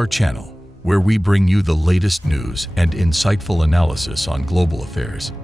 our channel, where we bring you the latest news and insightful analysis on global affairs.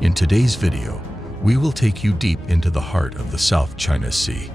In today's video, we will take you deep into the heart of the South China Sea,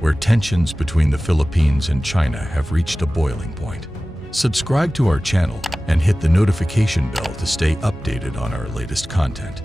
where tensions between the Philippines and China have reached a boiling point. Subscribe to our channel and hit the notification bell to stay updated on our latest content.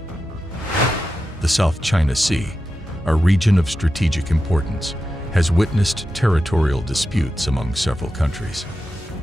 The South China Sea, a region of strategic importance, has witnessed territorial disputes among several countries.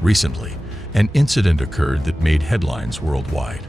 Recently, an incident occurred that made headlines worldwide.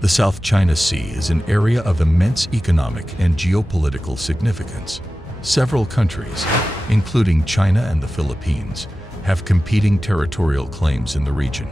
The South China Sea is an area of immense economic and geopolitical significance. Several countries, including China and the Philippines, have competing territorial claims in the region.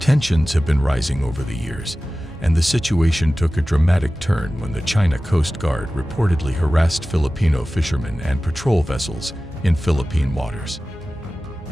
Tensions have been rising over the years, and the situation took a dramatic turn when the China Coast Guard reportedly harassed Filipino fishermen and patrol vessels in Philippine waters.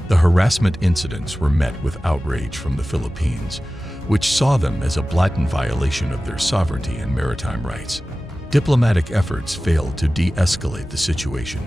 The harassment incidents were met with outrage from the Philippines, which saw them as a blatant violation of their sovereignty and maritime rights. Diplomatic efforts failed to de-escalate the situation,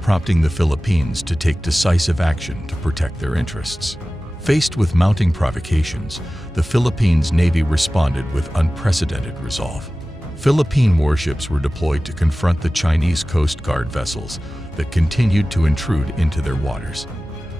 prompting the Philippines to take decisive action to protect their interests. Faced with mounting provocations, the Philippines Navy responded with unprecedented resolve. Philippine warships were deployed to confront the Chinese Coast Guard vessels that continued to intrude into their waters.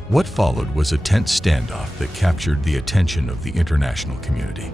What followed was a tense standoff that captured the attention of the international community.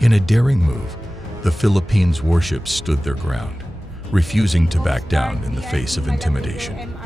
In a daring move, the Philippines warships stood their ground, refusing to back down in the face of intimidation.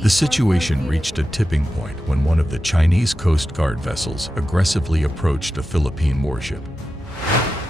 The situation reached a tipping point when one of the Chinese Coast Guard vessels aggressively approached a Philippine warship.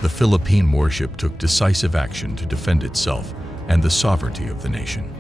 The Philippine warship took decisive action to defend itself and the sovereignty of the nation.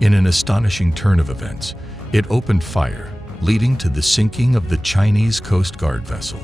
In an astonishing turn of events, it opened fire, leading to the sinking of the Chinese Coast Guard vessel.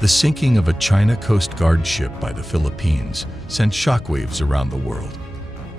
The sinking of a China Coast Guard ship by the Philippines sent shockwaves around the world.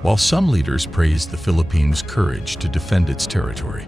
While some leaders praised the Philippines' courage to defend its territory,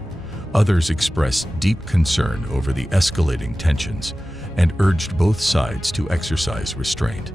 others expressed deep concern over the escalating tensions and urged both sides to exercise restraint.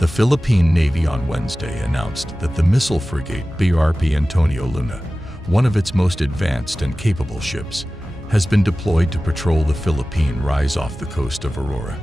The Philippine Navy on Wednesday announced that the missile frigate BRP Antonio Luna, one of its most advanced and capable ships, has been deployed to patrol the Philippine rise off the coast of Aurora.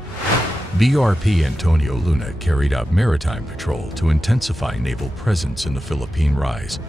BRP Antonio Luna carried out maritime patrol to intensify naval presence in the Philippine Rise,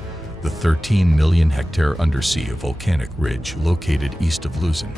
the 13 million hectare undersea volcanic ridge located east of Luzon.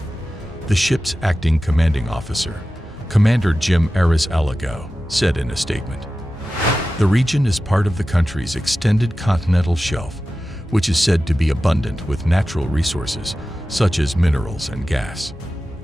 The ship's acting commanding officer, Commander Jim Aris Alagao, said in a statement. The region is part of the country's extended continental shelf, which is said to be abundant with natural resources such as minerals and gas.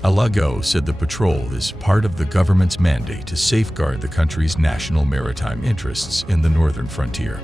Alago said the patrol is part of the government's mandate to safeguard the country's national maritime interests in the northern frontier.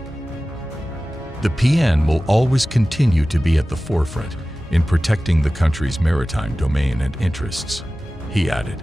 The PN will always continue to be at the forefront in protecting the country's maritime domain and interests, he added.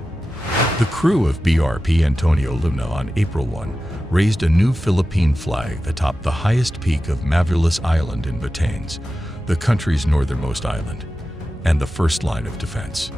The crew of BRP Antonio Luna on April 1 raised a new Philippine flag atop the highest peak of Mavulis Island in Batanes, the country's northernmost island, and the first line of defense.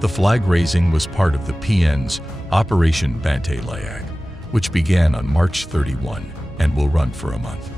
The flag raising was part of the PN's Operation Bantay Layag, which began on March 31 and will run for a month.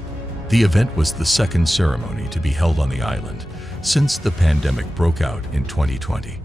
The event was the second ceremony to be held on the island since the pandemic broke out in 2020.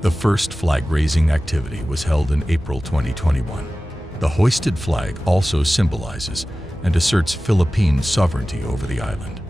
The first flag-raising activity was held in April 2021. The hoisted flag also symbolizes and asserts Philippine sovereignty over the island.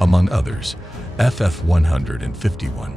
Among others, FF-151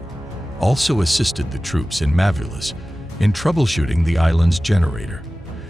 also assisted the troops in Mavulis in troubleshooting the island's generator,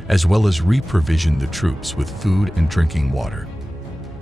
as well as reprovisioned the troops with food and drinking water.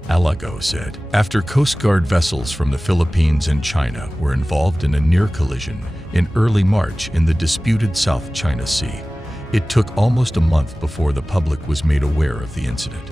Alago said, after Coast Guard vessels from the Philippines and China were involved in a near collision in early March in the disputed South China Sea, it took almost a month before the public was made aware of the incident.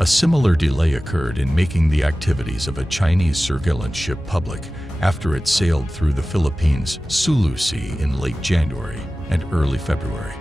A similar delay occurred in making the activities of a Chinese surveillance ship public after it sailed through the Philippines' Sulu Sea in late January and early February.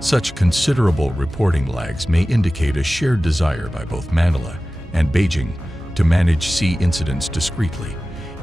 Such considerable reporting lags may indicate a shared desire by both Manila and Beijing to manage sea incidents discreetly,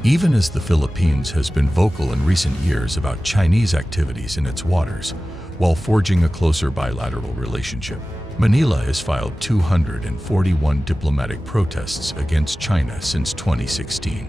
even as the Philippines has been vocal in recent years about Chinese activities in its waters, while forging a closer bilateral relationship. Manila has filed 241 diplomatic protests against China since 2016,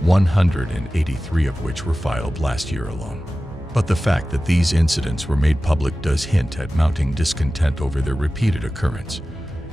183 of which were filed last year alone. But the fact that these incidents were made public does hint at mounting discontent over their repeated occurrence.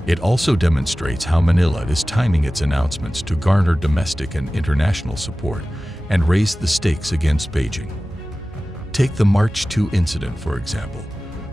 It also demonstrates how Manila is timing its announcements to garner domestic and international support and raise the stakes against Beijing. Take the March 2 incident, for example,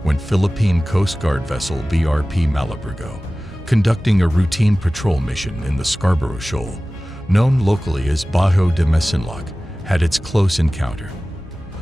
when Philippine Coast Guard vessel BRP Malabrigo, conducting a routine patrol mission in the Scarborough Shoal, known locally as Bajo de Masinloc, had its close encounter.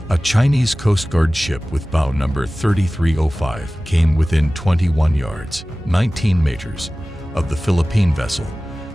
A Chinese Coast Guard ship with bow number 3305 came within 21 yards, 19 meters, of the Philippine vessel,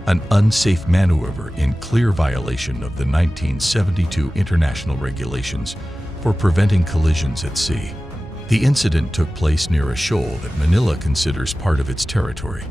an unsafe maneuver in clear violation of the 1972 international regulations for preventing collisions at sea. The incident took place near a shoal that Manila considers part of its territory,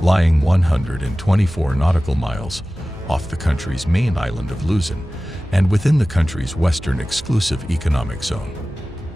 lying 124 nautical miles off the country's main island of Luzon and within the country's western exclusive economic zone.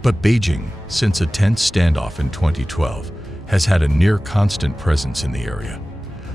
But Beijing, since a tense standoff in 2012, has had a near-constant presence in the area,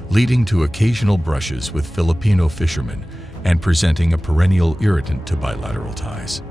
leading to occasional brushes with Filipino fishermen and presenting a perennial irritant to bilateral ties.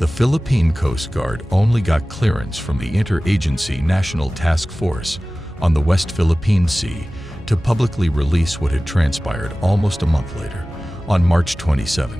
The Philippine Coast Guard only got clearance from the Interagency National Task Force on the West Philippine Sea to publicly release what had transpired almost a month later, on March 27.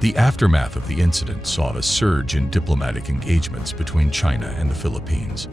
The aftermath of the incident saw a surge in diplomatic engagements between China and the Philippines.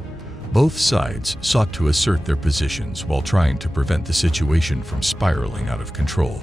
Both sides sought to assert their positions while trying to prevent the situation from spiraling out of control.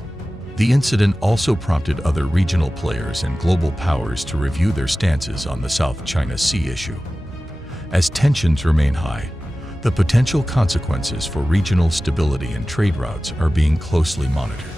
The incident also prompted other regional players and global powers to review their stances on the South China Sea issue. As tensions remain high, the potential consequences for regional stability and trade routes are being closely monitored.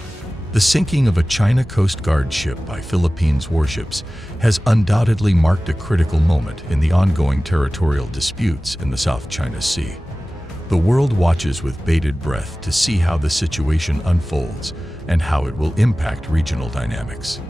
The sinking of a China Coast Guard ship by Philippines warships has undoubtedly marked a critical moment in the ongoing territorial disputes in the South China Sea. The world watches with bated breath to see how the situation unfolds and how it will impact regional dynamics.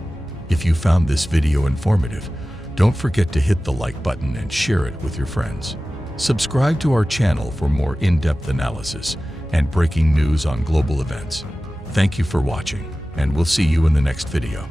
If you found this video informative, don't forget to hit the like button and share it with your friends. Subscribe to our channel for more in-depth analysis and breaking news on global events. Thank you for watching, and we'll see you in the next video.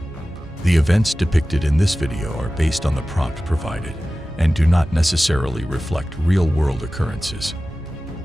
The events depicted in this video are based on the prompt provided and do not necessarily reflect real-world occurrences.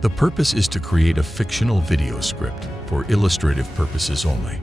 The purpose is to create a fictional video script for illustrative purposes only.